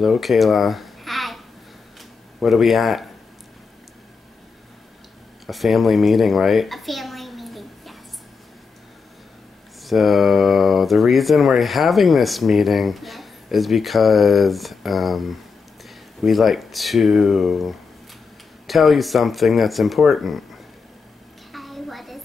Hello, Kayla. Hi. What are we at? A family meeting, right? A family meeting, yes. So, the reason we're having this meeting Yes. is because um, we like to tell you something that's important. Okay, what is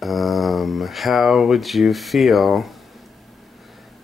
it? Um, how would you feel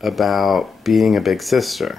about being a big sister?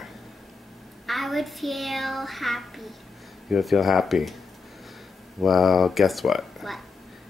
I would feel happy. You would feel happy. Well, guess what? What?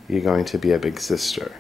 You're going to be a big sister.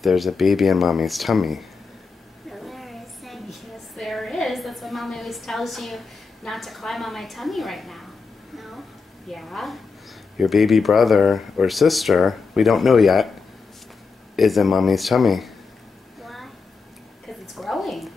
There's a baby in mommy's tummy. No, there isn't. Yes, there is. That's what mommy always tells you not to climb on my tummy right now. No. Yeah. Your baby brother or sister, we don't know yet, is in mommy's tummy. Why? Because it's growing.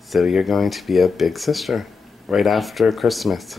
So you're going to be a big sister right after Christmas.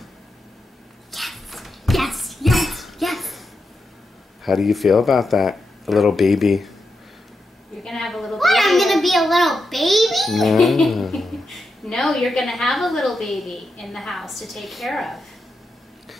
Yes, yes, yes. yes. How do you feel about that? A little baby. You're going to have a little What? I'm gonna be a little baby? No. No, you're going to have a little baby in the house to take care of.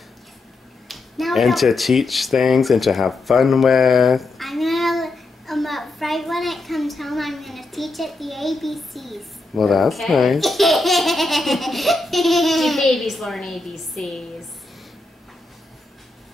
No, and to teach things and to have fun with. I'm gonna, um, uh, right when it comes home, I'm gonna teach it the ABCs. Well, that's Okay. nice. Do babies learn ABCs?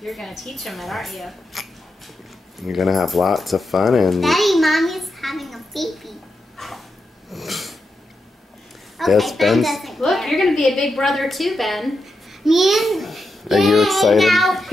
You're going to teach them it, aren't you? You're going to have lots of fun and Daddy, mommy's having a baby. Okay, Yes, Ben doesn't Look, care. you're going to be a big brother too, Ben. Me and Are you Yay, excited? Now,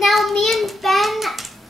now me and Ben,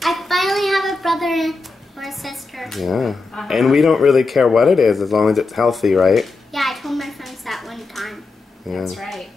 I finally have a brother and or a sister. yeah. Uh-huh. And we don't really care what it is as long as it's healthy, right? Yeah, I told my friends that one time. Yeah. That's right.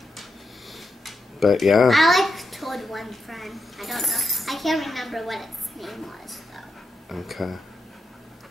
But yeah. I like told one friend. I don't know. I can't remember what its name was though. Okay.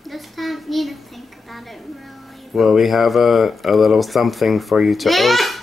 Just time need to think about it really. Well, we have a, a little something for you to open.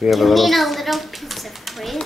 We have a you little. need a little piece of fruit.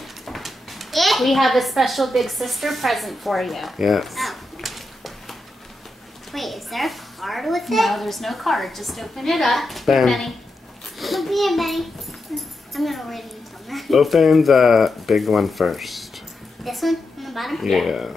It. We have a special big sister present for you. Yes. Wait, is there a card with it? No, there's no card. Just open it up. Ben. Benny. Look me and Benny. I'm gonna wait until then. Open the big one first. This one on the bottom. Yeah.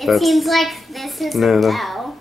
It That's- seems like this is No, a no.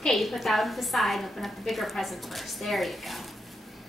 Okay, you put that on the side open up the bigger present first. There you go.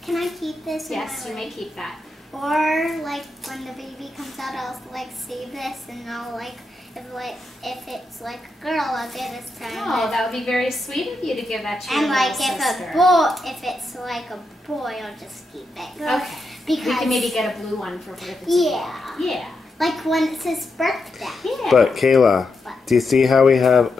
Can I keep this? Yes, my you may keep that. Or like when the baby comes out, I'll like save this, and I'll like if like if it's like a girl, I'll give this to him. Oh, that would be very sweet of you to give that to your and like if sister. a boy, if it's like a boy, I'll just keep it. Okay. Because we can maybe get a blue one for if Yeah. Yeah. like when it's his birthday. Yeah. But Kayla, What? do you see how we have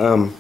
um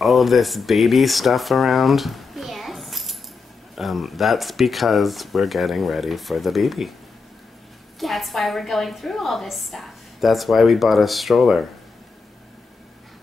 all of this baby stuff around? Yes. Um, that's because we're getting ready for the baby. That's why we're going through all this stuff. That's why we bought a stroller.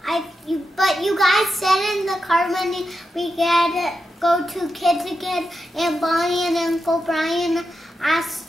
I you but you guys said in the car money we get it, go to Kids Again and Bonnie and Uncle Brian asked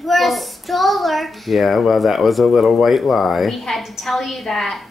for Well- a stroller. Yeah, well, that was a little white lie. We had to tell you that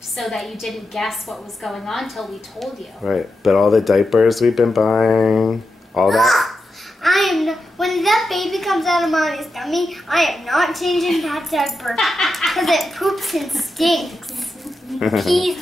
so that you didn't guess what was going on till we told you. Right, but all the diapers we've been buying, all that. Ah! I am no- when that baby comes out of mommy's tummy, I am not changing that diaper because it poops and stinks. He's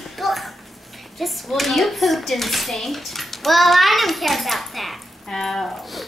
just Well, you pooped instinct. Well, I don't care about that. Oh.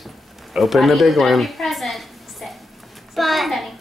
Open the Why do you big one. Present. Sit. Sit But- down, Benny.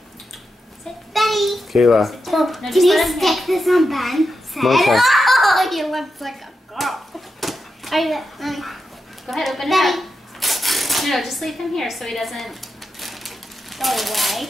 Benny. Kayla, Sit Well. No, can you stick hit. this on Ben's head? Okay. Oh, you look like a girl. Are you, um, Go ahead, open it up. No, no, just leave him here so he doesn't. Go away.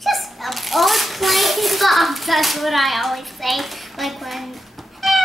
Just a old planking box. That's what I always say. Like when,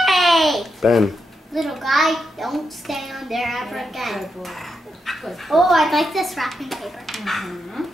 hey, Ben, little guy, don't stay on there ever again. Good boy. Good. Oh, I like this wrapping paper. Mm-hmm.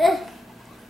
Ugh.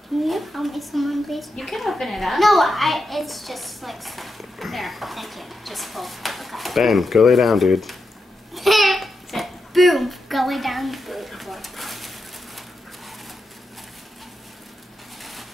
Can you help me, someone, please? You can open it up. No, I. It's just like There. thank you. Just pull. Okay. Ben, go lay down, dude. Sit. Boom, going down the board.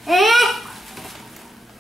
Eh.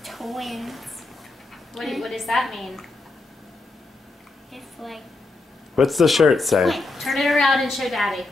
Twins. What, do, what does that mean? It's like. What's the shirt say? Turn it around and show Daddy.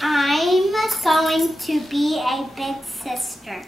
I'm going to be a big sister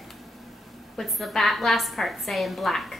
What's the ba- last part say in black?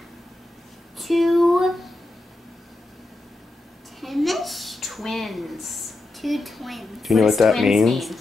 Two Timish, Twins. two twins, Do you know what does that means? mean?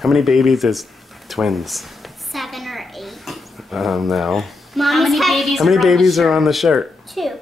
How many babies is twins? seven or eight. Um, I don't know. How many babies? How many are on the babies are shirt? on the shirt? two.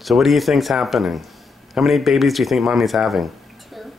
So what do you think's happening? How many babies do you think mommy's having? Two.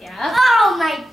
Yeah. Oh my!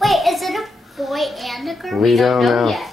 Wait, is it a boy and a girl? We don't don't know know. yet.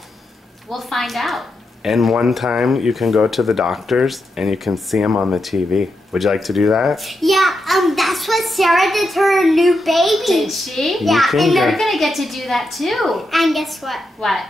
We'll find out. And one time you can go to the doctors and you can see them on the TV. Would you like to do that? Yeah, um, that's what Sarah did to her new baby. Did she? Yeah, and go- You're gonna get to do that too. And guess what? What?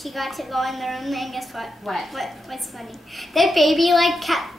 She got to go in the room, and guess what? What? What? What's funny? That baby like kept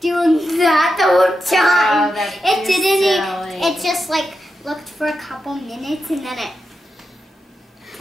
doing that the whole oh, time. Oh, that's it didn't. silly. It just like looked for a couple minutes, and then it.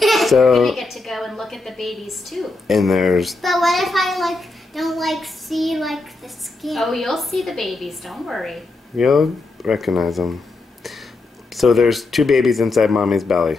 You're So gonna get to go and look at the babies too. and there's but what if I like don't like see like the skin? Oh, you'll see the babies. Don't worry. you'll recognize them. So there's two babies inside mommy's belly.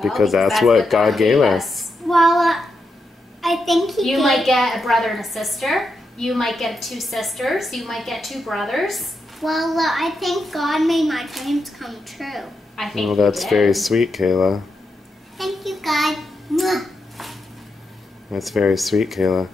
Why? Well, Because that's what God gave us. Well, uh, I think he. You gave- might get a brother and a sister. You might get two sisters. You might get two brothers. Well, uh, I think God made my dreams come true. I think. Well, he that's did. very sweet, Kayla. Thank you, God. Mwah. That's very sweet, Kayla.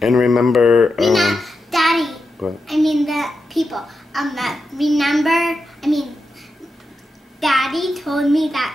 And remember, Remember, um, Daddy. what? I mean the people. Um, that remember. I mean, Daddy told me that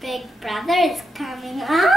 big big brother is coming on.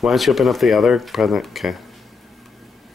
Why don't you open up the other present? Okay.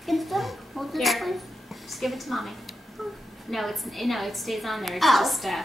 Can someone hold this, Here. please? Just give it to mommy. No, it's no, it stays on there. It's Oh. just uh.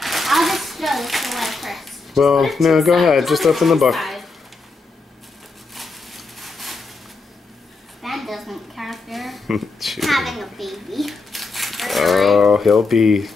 I'll just throw this away first. Well, put it to no, go side. ahead. Just open the book. side. That doesn't count there. Shoot. Having a baby. Oh, he'll be.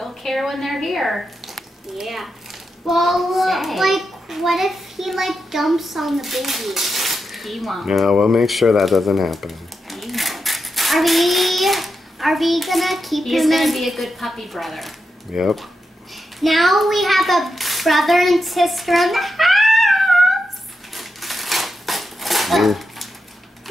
He'll care when they're here. Yeah. Well, uh, Say. like, what if he like dumps on the baby? He won't. No, we'll make sure that doesn't happen. He won't. Are we? Are we gonna keep He's him gonna in? be a good puppy brother. Yep. Now we have a brother and sister in the house. You-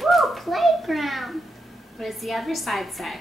Woo, playground. What does the other side say?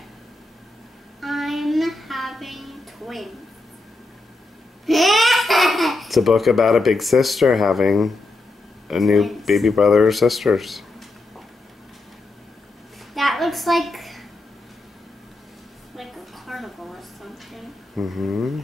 I'm having twins. It's a book about a big sister having a new Twins. baby brother or sisters. That looks like like a carnival or something. Mm-hmm.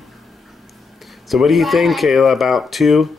So, what do you think, Kayla, about two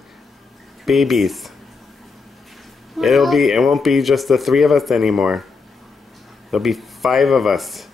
babies? It'll be. It won't be just the three of us anymore. There'll be five of us.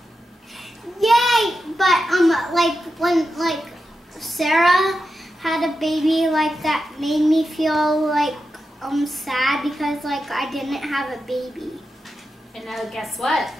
Yay! But um, like when like Sarah had a baby like that made me feel like um sad because like I didn't have a baby. And now guess what?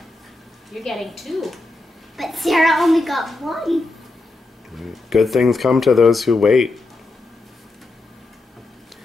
You're getting two. But Sarah only got one. Good things come to those who wait.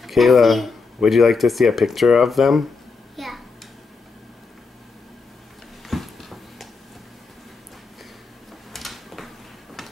Kayla, would you like to see a picture of them? Yeah.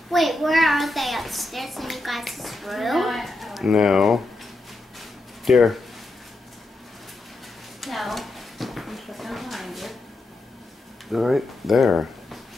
Wait, where are they? Upstairs in you guys' room? No. Here. no. You put them behind you. They're right there.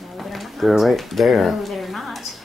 No, they're not. They're right there. No, they're not.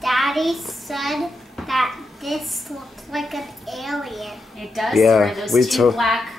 Daddy said that this looked like an alien. It does. Yeah, Where those we two black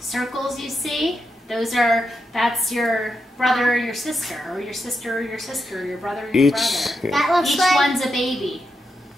circles you see, those are that's your brother or your sister, or your sister or your sister, or your brother or your Each. brother. That looks Each like one's a baby.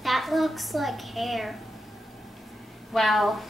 that looks like hair, Well,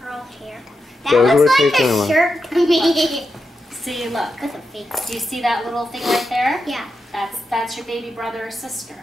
curl hair. That Those looks like a shirt to me see, look. with a face. Do you see that little thing right there? Yeah. That's that's your baby brother or sister,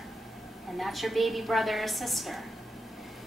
and that's your baby brother or sister.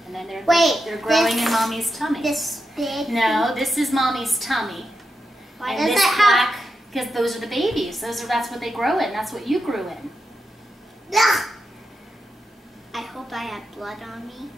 And then they're Wait, they're growing this- in mommy's tummy. This big. no, this is mommy's tummy. Why and does this it? Because those are the babies. Those are that's what they grow in. That's what you grew in. Yeah. I hope I have blood on me.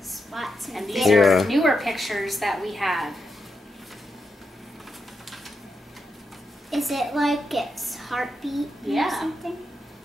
Spots and, these yeah. are newer pictures that we have. Is it like its heartbeat yeah. something?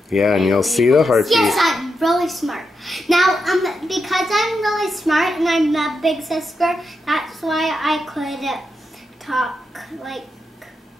Yeah, and, you'll see the heartbeat. Yes, I'm really smart. Now, um, because I'm really smart and I'm a big sister, that's why I could talk like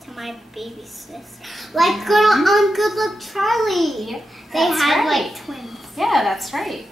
to my baby sister, like good on Good Luck Charlie. Yep, They that's had right. like twins. Yeah, that's right.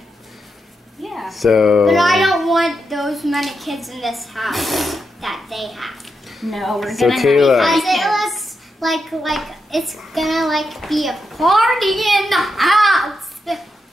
Yeah. So But I don't want those many kids in this house that they have. No, we're So, gonna Kayla- have Because it looks like like it's gonna like be a party in the house.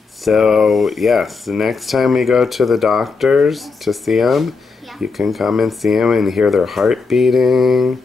So, yes, the next time we go to the doctors to see them, Yeah. You can come and see them and hear their heart beating.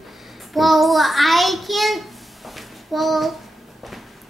Well, I can't. Well,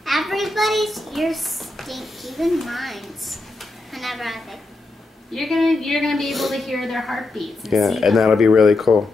everybody's ears stink, even mine's. Whenever I think. You're gonna you're gonna be able to hear their heartbeats and Yeah, see and them. that'll be really cool.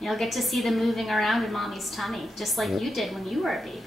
You'll get to see them moving around in mommy's tummy, just like Yep. you did when you were a baby.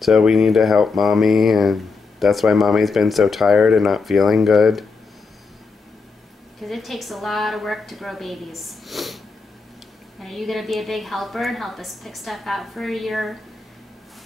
So, we need to help mommy, and that's why mommy's been so tired and not feeling good. Because it takes a lot of work to grow babies. And are you gonna be a big helper and help us pick stuff out for your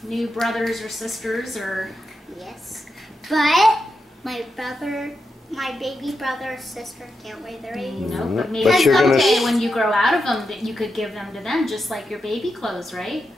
new brothers or sisters or Yes. But my brother, my baby brother or sister can't wear their you babies. know, Mhm. but maybe But you're gonna someday when you grow out of them that you could give them to them just like your baby clothes, right?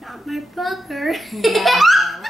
Not my brother. No.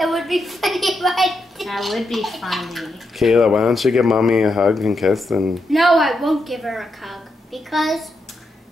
it would be funny if I did. That would be funny. Kayla, why don't you give mommy a hug and kiss and No, I won't give her a hug because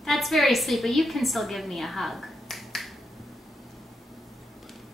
That's very sweet, but you can still give me a hug.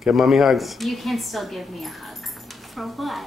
give mommy hugs? You can still give me a hug. for what?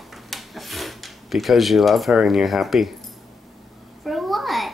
Because you love her and you're happy. For what?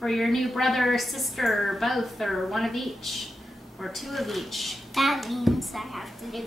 For your new brother or sister, or both, or one of each, or two of each. That means I have to do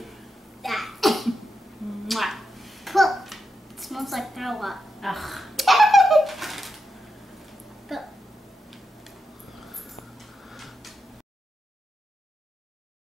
that. Mwah. Poop. It smells like throw up. Ugh.